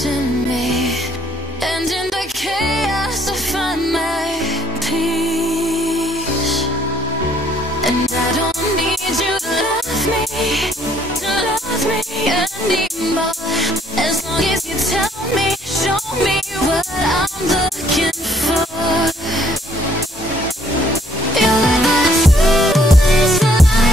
me. And in the cave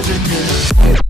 magic is.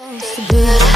Good.